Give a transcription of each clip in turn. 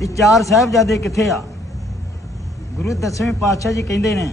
ਤੇ ਚਾਰ ਸਾਹਿਬਜ਼ਾਦੇ ਕਿੱਥੇ ਆ? ਗੁਰੂ ਦਸਵੇਂ ਪਾਤਸ਼ਾਹ ਜੀ ਕਹਿੰਦੇ ਨੇ,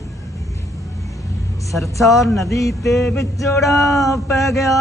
ਸਰਸਾ ਨਦੀ ਤੇ ਵਿਚੋੜਾ ਪੈ ਗਿਆ,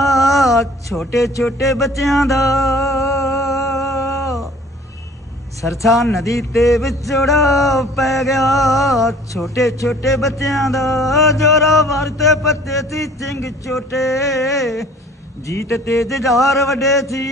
ਛੋਟੇ ਛੋਟੇ ਬੱਚਿਆਂ ਦਾ। ਸਰਸਾ ਨਦੀ ਤੇ ਵਿਚੋੜਾ ਪੈ ਗਿਆ, ਛੋਟੇ ਛੋਟੇ ਬੱਚਿਆਂ ਦਾ। ਜੋਰਾ ਵਰਤੇ ਪੱਤੇ ਸੀ ਚਿੰਗ ਛੋਟੇ, ਜੀਤ ਤੇ ਜਜਾਰ ਵੱਡੇ ਸੀ।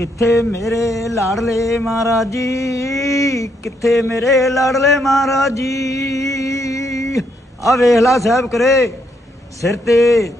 ਕਿੱਥੇ ਮੇਰੇ ਲਾੜਲੇ ਮਹਾਰਾਜ? ਕਿੱਥੇ ਮੇਰੇ ਲਾੜਲੇ ਮਹਾਰਾਜ? ਆ ਵੇਖ ਲਾ ਸਾਹਿਬ ਕਰੇ ਸਿਰ ਤੇ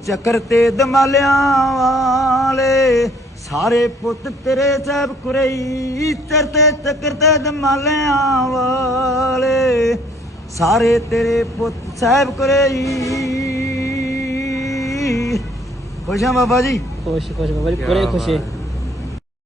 ਚੱਕਰ ਤੇ ਦਮਾਲਿਆਂ ਵਾਲੇ। ਸਾਰੇ ਪੁੱਤ ਤੇਰੇ ਸਾਹਿਬ ਕੁਰਈ ਸਿਰ ਤੇ ਚੱਕਰ ਤੇ ਦਮਾਲਿਆਂ ਵਾਲੇ। ਸਾਰੇ ਤੇਰੇ ਪੁੱਤ ਸਾਹਿਬ ਕੁਰਈ। ਖੁਸ਼ ਹਾਂ ਬਾਬਾ ਜੀ? ਖੁਸ਼ ਖੁਸ਼ ਬਾਬਾ ਜੀ ਪੂਰੇ ਖੁਸ਼ ਹੈ।